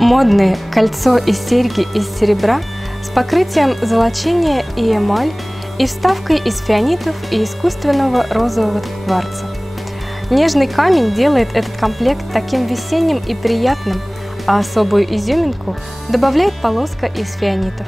Модные кольцо и серьги из серебра с покрытием золочения и эмаль и вставкой из фианитов и искусственного розового кварца. Нежный камень делает этот комплект таким весенним и приятным, а особую изюминку добавляет полоска из фианитов.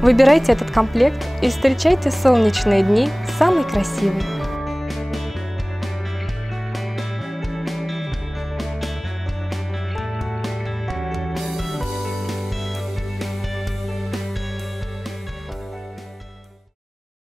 Выбирайте этот комплект и встречайте солнечные дни самый красивый.